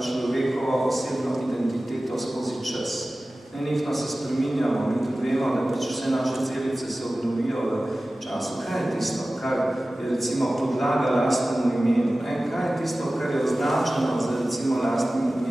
človekovo osebno identiteto skozi čas. Nenehno se spreminjamo, mi tudi vemo, da pač vse naše celice se obnovijo v času. Kaj je tisto, kar je recimo podlaga lastnemu imenu? Ne? Kaj je tisto, kar je označeno z recimo lastnim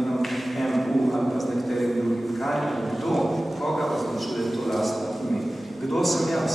Kaj je kdo? Koga označuje to lastno ime? Kdo sem jaz?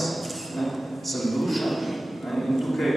Ne? Sem duša? Ne? In tukaj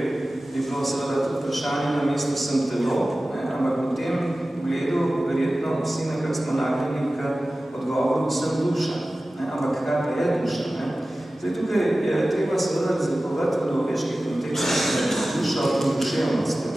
bi bilo seveda tudi vprašanje na mesto sem telo, ne? ampak v tem pogledu verjetno vsi nekak smo nagnjeni k odgovoru sem duša. Ne? Ampak kaj pa je duša? Ne? Zdaj tukaj je treba seveda razlikovati v novoveških kontekstih duša od duševnosti.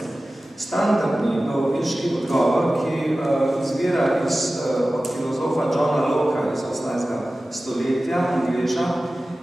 Standardni novoviški odgovor, ki uh, izvira iz, uh, od filozofa Johna Locke iz 18. stoletja, Angleža,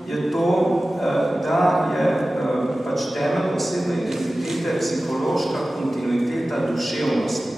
je to, uh, da je uh, pač temelj osebne identitete psihološka kontinuiteta duševnosti.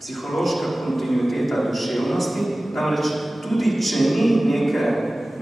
Psihološka kontinuiteta duševnosti, namreč tudi če ni neke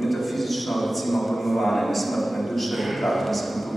metafizično, recimo, pojmovane nesmrtne duše v kratinskem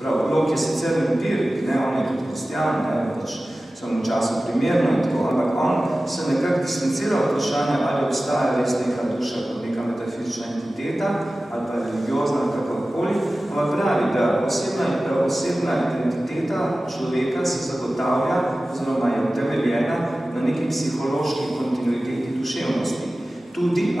Spravo, Locke je sicer empirik, ne, on je tudi kristjan, ne, pač samo času primerno in tako, ampak on se nekako distancira vprašanja, ali obstaja res neka duša kot neka metafizična entiteta ali pa religiozna ali kakorkoli, ampak pravi, da osebna, da osebna identiteta človeka se zagotavlja oziroma je utemeljena na neki psihološki kontinuiteti duševnosti. Tudi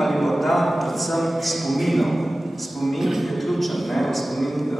ali morda predvsem spominom. Spomin je ključen, ne? Spomin,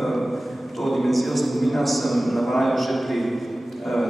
to dimenzijo spomina sem navajal že pri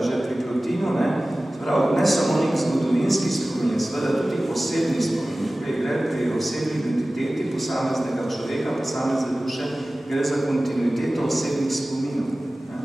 že pri Plotinu, ne, Prav, ne samo nek zgodovinski spomin, seveda tudi osebni spomin. Tukaj gre pri osebni identiteti posameznega človeka, posamezne duše, gre za kontinuiteto osebnih spominov. Ne.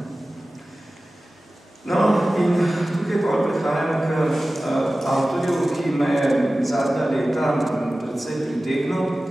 No, in tukaj pa prehajam k uh, avtorju, ki me je zadnja leta predvsej pritegnil.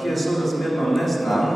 ki je sorazmerno neznan,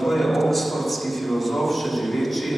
to je oxfordski filozof, še živeči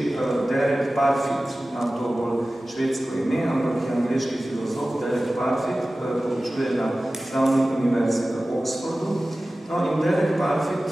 Derek Parfit, ima to bolj švedsko ime, ampak je angliški filozof. Derek Parfit, poučuje na Pravni univerzi v Oxfordu. No in Derek Parfit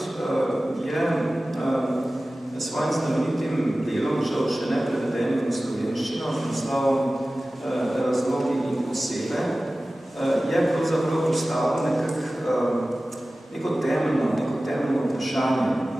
je svojim znamenitim delom, žal še ne prevedenim v slovenščino, naslovom razlogi in posebe, je pravzaprav postavil nekak neko temeljno, neko temeljno vprašanje,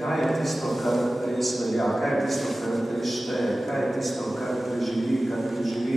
kaj je tisto, kar res velja, kaj je tisto, kar res šteje, kaj je tisto, kar preživi, kar preživi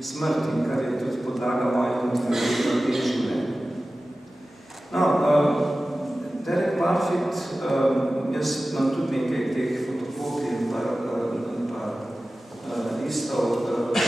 smrt in kar je tudi podlaga moje kontinuitete življenja. No, uh, Derek Parfit, uh, jaz imam tudi nekaj teh fotokopij in pa, uh, pa uh, listov uh,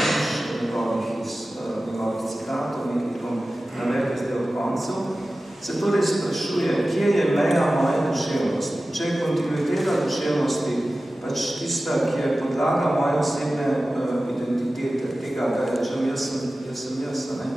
njegovih iz uh, njegovih citatov, nekaj bom navedel zdaj od koncev se torej sprašuje, kje je meja moje duševnosti. Če je kontinuiteta duševnosti pač tista, ki je podlaga moje osebne uh, identitete, tega, da rečem, jaz sem jaz, sem jaz ne?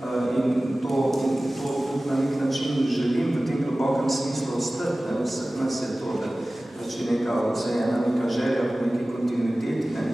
Uh, in, to, in to tudi na nek način želim v tem globokem smislu ostati, ne? vseh nas je to, da pač je neka odsejena, neka želja po neki kontinuiteti. Ne?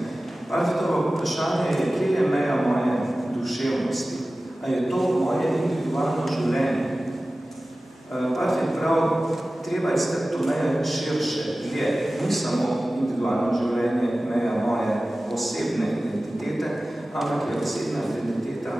Alfitovo vprašanje je, kje je meja moje duševnosti? A je to moje individualno življenje? Eh, Parfit prav, treba iskati to meja širše, dlje, ni samo individualno življenje, meja moje osebne identitete, ampak je osebna identiteta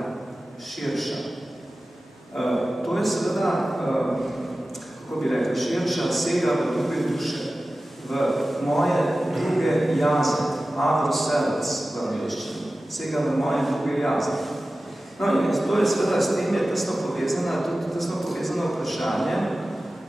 širša. Uh, to je seveda, uh, kako bi rekel, širša sega v druge duše, v moje druge other selves v angliščini, sega v moje druge jaze. No in to je seveda s tem je tesno povezana tudi tesno povezano vprašanje,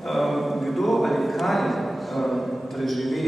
um, kdo ali kaj um, preživi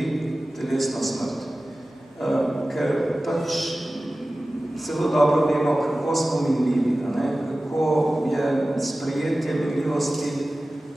telesno smrt. Um, ker pač zelo dobro vemo, kako smo minljivi, ne? kako je sprejetje minljivosti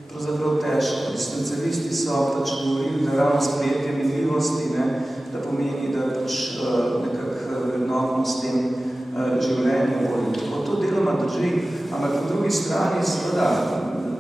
pravzaprav težko. Distancialisti so pač govorili, da ravno sprejetje minljivosti, ne? da pomeni, da pač uh, nekak vrednotno s tem uh, življenje voli. Tako to deloma drži, ampak po drugi strani seveda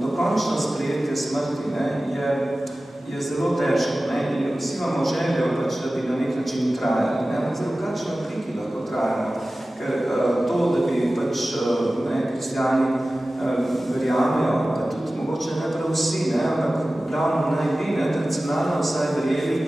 dokončno sprejetje smrti ne, je, je zelo težko. Ne, in vsi imamo željo, pač, da bi na nek način trajali. Ne, zdaj, v kakšne obliki lahko trajamo? Ker uh, to, da bi pač uh, ne, kristijani verjamejo, da tudi mogoče ne prav vsi, ne, ampak glavno naj bi, ne, tradicionalno vsaj verjeli,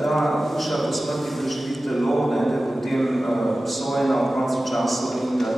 da duša po smrti preživi telo, ne, da potem uh, sojena v koncu času in da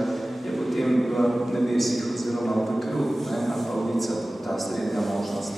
je potem v nebesih oziroma v pekru, ne, ali pa ulica, ta srednja možnost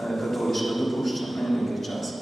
eh, katoliška dopušča, ne, nekaj časa.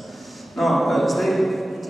No, eh, zdaj,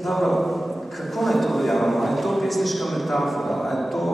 dobro, kako naj to verjavamo? A je to pesniška metafora? Je to,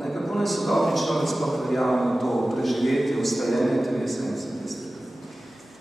ne, kako naj sodobni človek sploh verjavamo to preživetje, ustajenje telesa in semestra?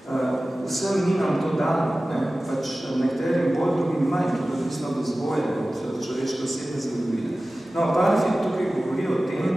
Uh, vsem ni nam to dano, ne, pač nekaterim bolj drugim manj, to je odvisno do zvoje od človeške osebne zgodovine. No, Parfit tukaj govori o tem,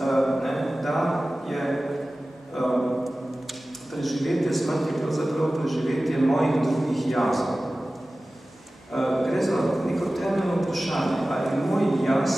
uh, ne, da je um, preživetje smrti pravzaprav preživetje mojih drugih. Uh, gre za neko temeljno vprašanje, ali moj jaz,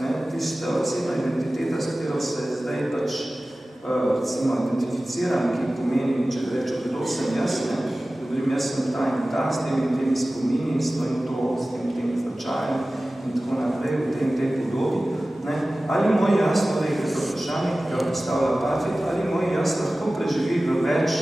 ne, tista osebna identiteta, s katero se zdaj pač uh, recimo identificiram, ki pomeni, če rečem, kdo sem jaz, ne, govorim, jaz sem ta in ta, s tem in temi spomini, s to in to, s tem in temi značajem, in tako naprej, v tem tej podobi. Ne? Ali moj jaz, torej, to vprašanje, ki ga postavlja Patrick, ali moj jaz lahko preživi v več,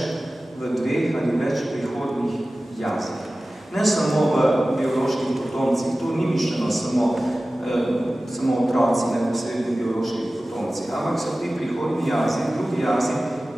v dveh ali več prihodnih jazih. Ne samo v bioloških potomcih, tu ni mišljeno samo, eh, samo otroci, neposredni biološki potomci, ampak so ti prihodni jazi, drugi jazi,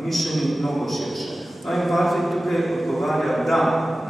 mišljeni mnogo širše. No in Patrick tukaj odgovarja, da,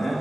ne?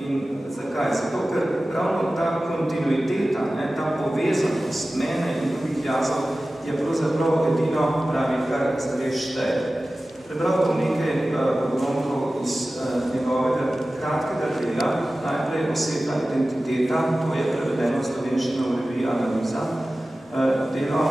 In zakaj? Zato, ker ravno ta kontinuiteta, ne, ta povezanost mene in drugih jazov je pravzaprav edino, pravi, kar zdaj šteje. Prebral bom nekaj odlomkov uh, iz uh, njegovega kratkega dela, najprej osebna identiteta, to je prevedeno v slovenščino v reviji Analiza. Uh, delo,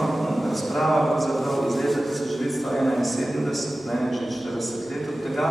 razprava pravzaprav iz leta 1971, ne, že 40 let od tega,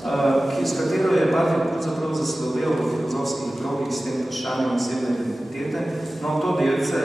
Uh, ki, s katero je Patrick pravzaprav zaslovel v filozofskih krogih s tem vprašanjem osebne identitete. No, to delce,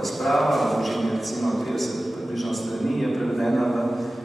razprava, v dolžini recimo 30 približno strani, je prevedena v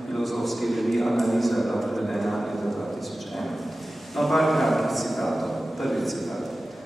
filozofski revi analiza bila prevedena leta 2001. No, par kratkih citatov. Prvi citat.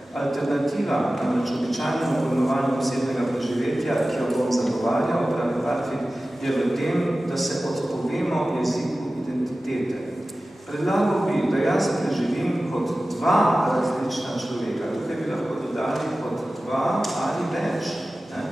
Alternativa namreč običajnemu pojmovanju posebnega preživetja, ki jo bom zagovarjal, pravi Barfit, je v tem, da se odpovemo jeziku identitete. Predlagal bi, da jaz preživim kot dva različna človeka. Tukaj bi lahko dodali kot dva ali več ne,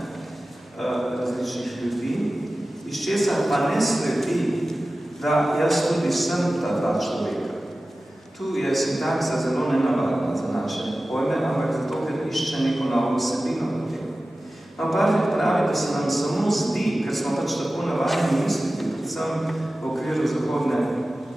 različnih ljudi, iz česar pa ne sledi, da jaz tudi sem ta dva človeka. Tu je sintaksa zelo nenavadna za naše pojme, ampak zato, ker išče neko novo vsebino Parfit pravi, da se nam samo zdi, ker smo pač tako navadni misliti, predvsem v okviru zahodne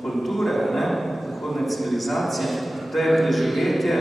kulture, ne, zahodne civilizacije, da je preživetje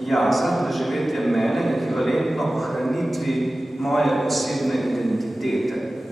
jaza, preživetje mene, ekvivalentno ohranitvi moje osebne identitete.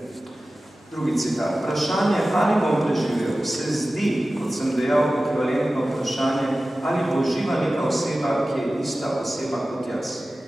Drugi citat. Vprašanje, ali bom preživel, se zdi, kot sem dejal, ekvivalentno vprašanje, ali bo živa neka oseba, ki je ista oseba kot jaz.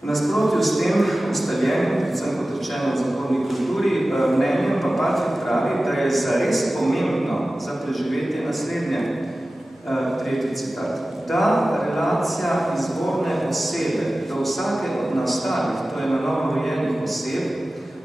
V nasprotju s tem ustaljenim, predvsem kot rečeno v zahodni kulturi, eh, mnenjem pa Patrick pravi, da je zares pomembno za preživetje naslednje, eh, tretji citat. Da relacija izvorne osebe do vsake od nastalih, to je na novo rojenih oseb,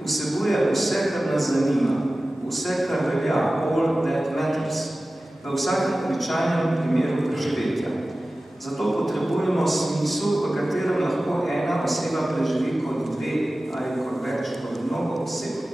vsebuje vse, kar nas zanima, vse, kar velja, all that matters, v vsakem običajnem primeru preživetja. Zato potrebujemo smisel, v katerem lahko ena oseba preživi kot dve ali kot več, kot mnogo oseb.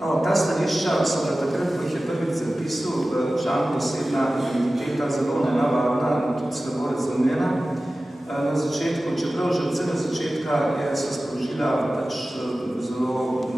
No, ta stališča so da takrat, ko jih je prvič zapisal, žal posebna identiteta zelo nenavadna in tudi slabo razumljena. Na začetku, čeprav že od vsega začetka je se sprožila pač zelo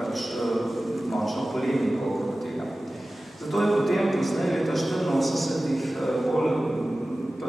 pač, močno polemiko okrog tega. Zato je potem poznaj leta 84 bolj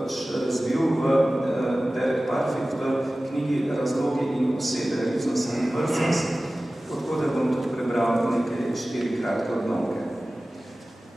pač razvil v Derek Parfit v knjigi Razlogi in osebe, Reasons and Persons, odkud bom tudi prebral nekaj štiri kratke odlomke.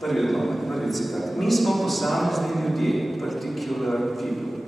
Prvi odlomek, prvi citat. Mi smo posamezni ljudje, particular people.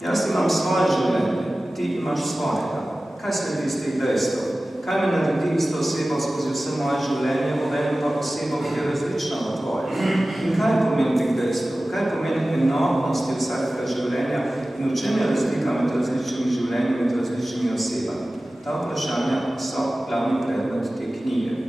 Jaz imam svoje življenje, ti imaš svojega. Kaj sledi iz teh dejstev? Kaj me naredi isto osebo skozi vse moje življenje, obenem pa osebo, ki je različna od tvoje? In kaj pomeni teh dejstev? Kaj pomeni enotnosti vsakega življenja in v čem je razlika med različnimi življenji, med različnimi osebami? Ta vprašanja so glavni predmet te knjige.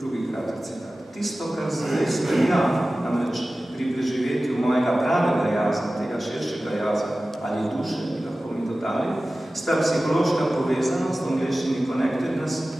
Drugi kratek citat. Tisto, kar zares velja, namreč pri preživetju mojega pravega jaza, tega širšega jaza ali duše, lahko mi dodali, sta psihološka povezanost, v angliščini connectedness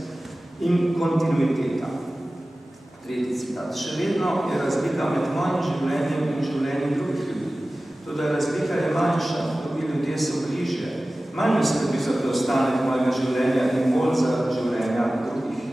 in kontinuiteta. Tretji citat. Še vedno je razlika med mojim življenjem in življenjem drugih ljudi. Toda razlika je manjša, drugi ljudje so bližje. Manj mi skrbi za preostanek mojega življenja in bolj za življenja drugih.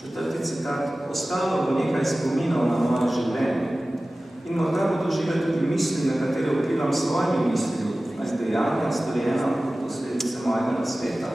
Četrti citat. Ostalo bo nekaj spominov na moje življenje. In morda bo doživel tudi misli, na katere vplivam svojimi mislimi, iz dejanja, storjena mojega nasveta.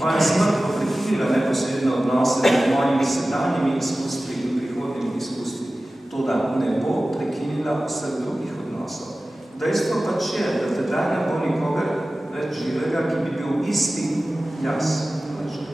Moja smrt bo prekinila neposredne odnose med mojimi sedanjimi izkustvi in prihodnimi izkustvi. Toda ne bo prekinila vseh drugih odnosov. Dejstvo pač je, da tedaj ne bo nikogar več živega, ki bi bil isti jaz,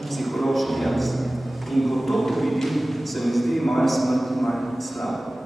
psihološki jaz. In ko to vidim, se mi zdi moja smrt manj slaba.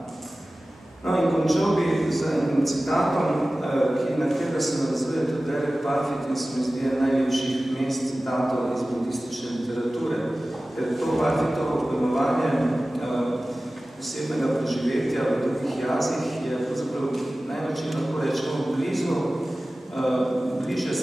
No in končal bi z enim citatom, ki, na katerega se razvije tudi Derek Parfit in se mi zdi najljepših mest citatov iz budistične literature. Ker to Parfitovo pojmovanje osebnega preživetja v drugih jazih je pravzaprav največin lahko rečemo blizu, bliže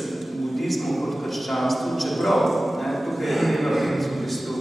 budizmu kot krščanstvu, čeprav ne, tukaj je treba biti v bistvu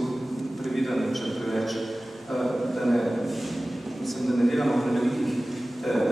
previden, če preveč, da ne, mislim, da ne delamo prevelikih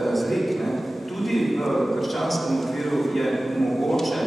razlik. Ne. Tudi v krščanskem okviru je mogoče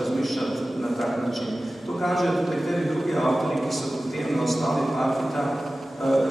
razmišljati na tak način. To kaže tudi nekateri drugi avtori, ki so potem na osnovi Parfita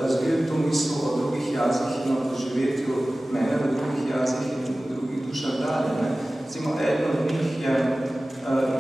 razvili to misel o drugih jazih in o doživetju mene v drugih jazih in v drugih dušah dalje. Ne. Recimo, eden od njih je,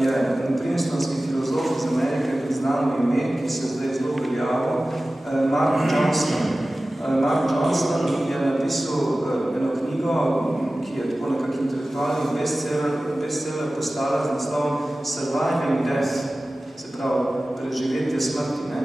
je Princetonski filozof iz Amerike, znano ime, ki se zdaj zelo veljavo, Mark Johnston. Mark Johnston je napisal eno knjigo, ki je tako nekak intelektualni bestseller, bestseller postala z naslovom Surviving Death, se pravi preživetje smrti. Ne?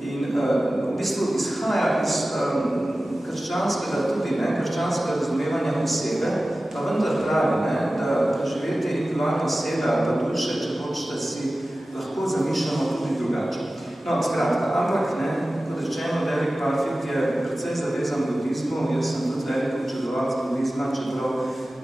In uh, bistvu izhaja iz um, krščanskega, tudi ne, krščanskega razumevanja osebe, pa vendar pravi, ne, da preživeti individualne osebe ali pa duše, če hočete, si lahko zamišljamo tudi drugače. No, skratka, ampak, ne, rečeno, Derek Parfit je precej zavezan budizmu, jaz sem tudi velik občudovalc budizma, čeprav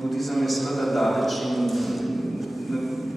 budizem je seveda daleč in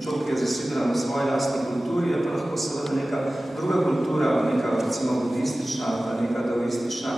človek je zasidran v svoji lastni kulturi, je pa lahko seveda neka druga kultura, neka recimo budistična ali pa neka daoistična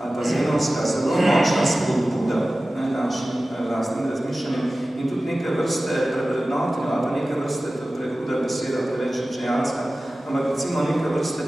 ali pa zenovska, zelo močna spodbuda ne, našim eh, razmišljanjem. In tudi neke vrste prevrednotenja ali pa neke vrste, to je prehuda beseda, preveč čejanska, ampak recimo neke vrste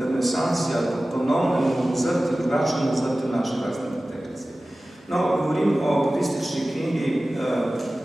renesansi ali pa ponovnemu vzrti, drugačnemu vzrti naše vlastne preteklosti. No, govorim o budistični knjigi uh,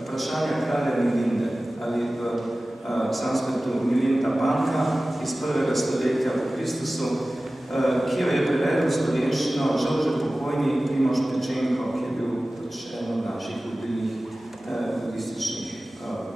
vprašanja kralja Milinde ali v uh, sanskritu Milinta Banka iz prvega stoletja po Kristusu, uh, ki jo je prevedel slovenščino žal že pokojni Primož Pečenko, ki je bil pač eno od naših vodilnih uh, budističnih uh,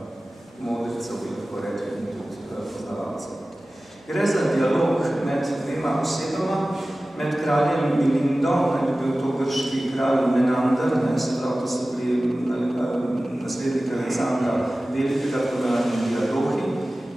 modrcev, bi lahko rekli, in tudi uh, poznavalcev. Gre za dialog med dvema osebama, med kraljem Milindo, ne bi bil to grški kralj Menander, ne, se prav, to so bili naslednika Aleksandra Velikega, tako da Diadohi,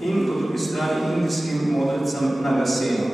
in po drugi strani indijskim modrecem Nagaseno.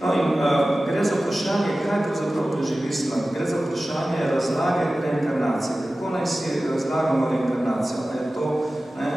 No in uh, gre za vprašanje, kaj pravzaprav preživi smrt. Gre za vprašanje razlage reinkarnacije. Kako naj si razlagamo reinkarnacijo? Ne, to, ne,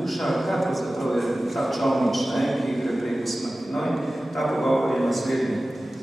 duša, kaj pravzaprav je ta čovnič, ne, ki gre preko smrti. No in ta pogovor je naslednji.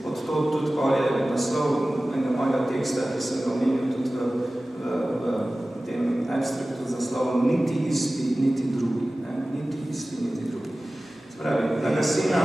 Od to tudi je naslov enega mojega teksta, ki sem ga omenil tudi v, v, v tem abstraktu za slovo niti isti, niti drugi. Ne? Niti isti, niti drugi. Spravi, Nagasina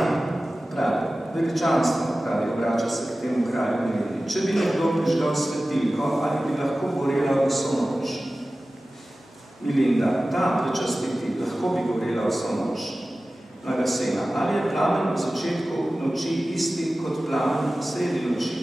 pravi, veličanstvo pravi, obrača se k temu kraju. Če bi nekdo prižgal svetilko, ali bi lahko gorela vso noč? Milinda, da prečastiti, lahko bi gorela vso noč. Nagasena, ali je plamen v začetku noči isti kot plamen v sredi noči?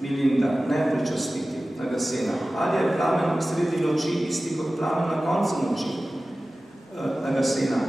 Milinda, ne prečastiti. Nagasena. Ali je plamen v sredi noči isti kot plamen na koncu noči? Nagasena,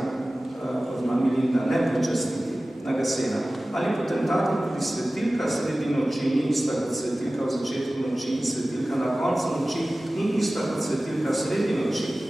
uh, oziroma Milinda, ne prečastiti. Nagasena. Ali potentatum tudi svetilka sredi noči ni ista kot svetilka v začetku noči in svetilka na koncu noči ni ista kot svetilka sredi noči?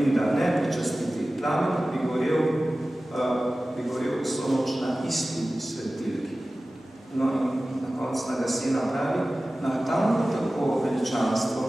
Uh, Milinda, ne prečastiti. Plamen bi gorel, uh, bi gorel vso noč na isti svetilki. No in na koncu Nagasena pravi, na tam tako veličanstvo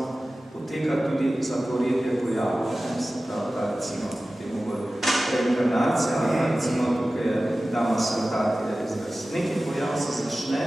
poteka tudi zaporedje pojavov. Se pravi, da recimo temu bolj reinkarnacija, recimo tukaj je dama saltatija izraz. Neki pojav se začne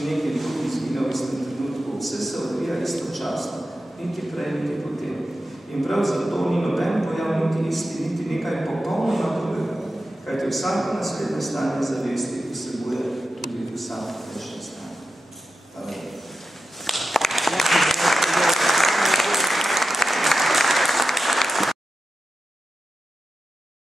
in neki drugi izgine v istem trenutku. Vse se odvija istočasno, niti prej, niti potem. In prav zato ni noben pojav niti isti, niti nekaj popolnoma drugega, kajti vsako naslednje stanje zavesti vsebuje tudi vsako